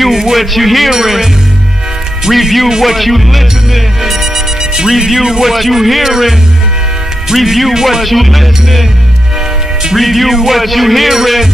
what you hearing. Review what you listening. Review what you hearing. Review what you listening. Review what you hearing.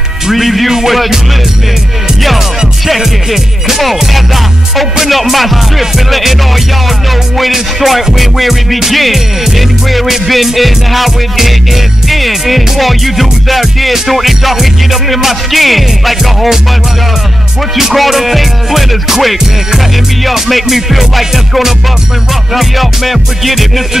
Review what you listening. Yo, check it. Come on, as I open up my script and letting all y'all know where it start, when where it begin, and where it been, and how it ends in. For all you dudes out there, thought that y'all could get up in my skin like a whole bunch of what you call them things splinters quick. Cutting me up, make me feel like that's gonna bust and rough me up, man. Forget it. Mr.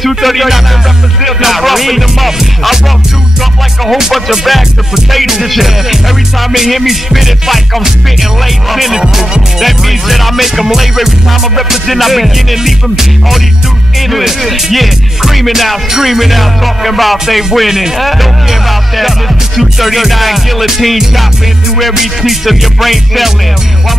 239 can represent, roughing them up. I rough dudes up like a whole bunch of bags of potato chips. Every time they hear me spit, it's like I'm spitting late sentences. That means that I make them late every time I represent. I begin and leave them all these dudes endless. Yeah, screaming out, screaming out, talking about they winning. Don't care about that, Mr. 239 guillotine chopping through every piece of your brain selling. While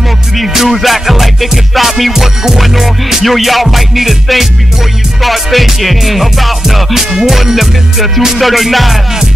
most of these dudes acting like they can stop me, what's going on? Yo, y'all might need to think before you start thinking hmm. about the one that Mr. 239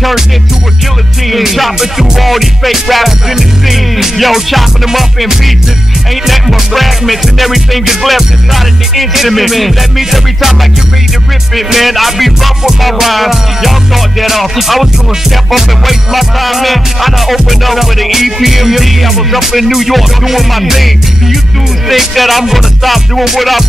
turned into a guillotine, hmm. chopping through all these fake rappers in the scene. Yo, chopping them up in pieces, ain't nothing but fragments, and everything is left inside of the instrument. That means every time I get ready to rip it, man, I be rough with my rhymes. Y'all thought that off. I was gonna step up and waste my time, man. I done opened up with an EPMD. I was up in New York doing my thing. Do you dudes think that I'm gonna stop doing what I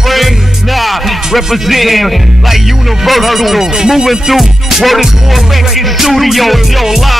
bring? Nah, representing like Universal, moving through. Word is more record studios, yo, live, bringing the movie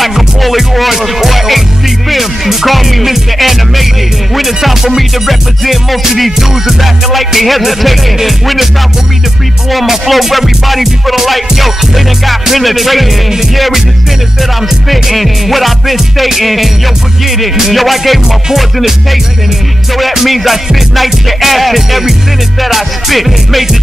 to you like a Polaroid or HD film. Call me Mr. Animated. When it's time for me to represent, most of these dudes is acting like they hesitating. When it's time for me to people on my flow, everybody be for the light, yo, they done got penetrating. Yeah, every sentence that I'm spitting, what I've been stating, yo, forget it. Yo, I gave my poison a tasting, so that means I spit nitric acid. Every sentence that spit. Made the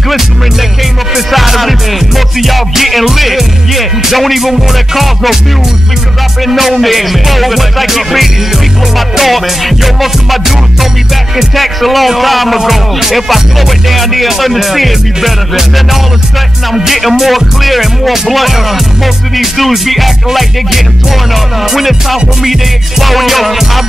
glycerin that came up inside of this. Most of y'all getting lit, yeah, don't even wanna cause no fuse because I've been known to explode once I get ready to speak with my thoughts. Yo, most of my dudes told me back in text a long time ago. If I slow it down, they'll understand me better. Then all of a sudden I'm getting more clear and more blunt. Uh. Most of these dudes be acting like they're getting torn up. When it's time for me to explode, yo, I've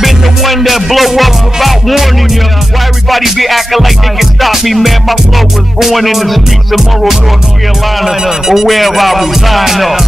been the one that blow up without warning you. Why everybody be acting like they can stop me, man? My flow was born in the streets of Monroe, North Carolina, or wherever I reside. Up.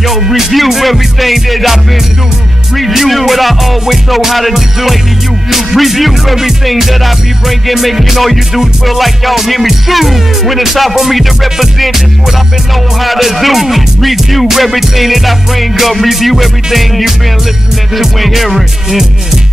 Yo, review everything that I've been through. Review what I always know how to display to you. Review everything that I be bringing, making all you dudes feel like y'all hear me too. When it's time for me to represent, this what I've been known how to do. Review everything that I bring up. Review everything you've been listening to and hearing.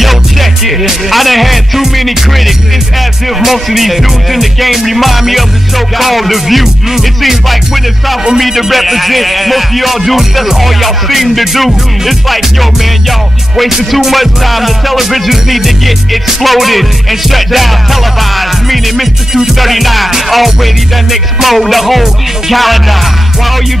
Yo, check it. I done had too many critics. It's as if most of these dudes in the game remind me of the show called The View. Mm-hmm. It seems like when it's time for me to represent, most of y'all dudes, that's all y'all seem to do. It's like, yo, man, y'all wasting too much time. The televisions need to get exploded and shut down, televised. Meaning Mr. 239 already done explode the whole calendar. All you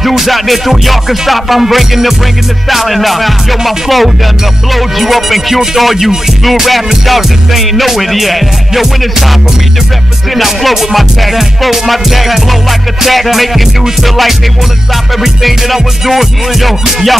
dudes out there thought y'all can stop, I'm bringing the bringing the silent up. Yo, my flow done up, blowed you up and killed all you little rappers y'all just ain't know it yet. Yo, when it's time for me to represent, I flow with my tag, flow with my tag, blow like a tag, making dudes feel like they wanna stop everything that I was doing. Yo, yo,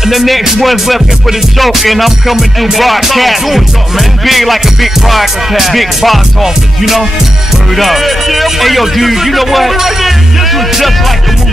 and the next one's looking for the joke, and I'm coming through broadcast. Big like a big broadcast, big box office, you know? Word up. Hey, yo, dude, you know what? This was just like a movie.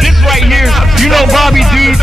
This right here, you know, Bobby, dude.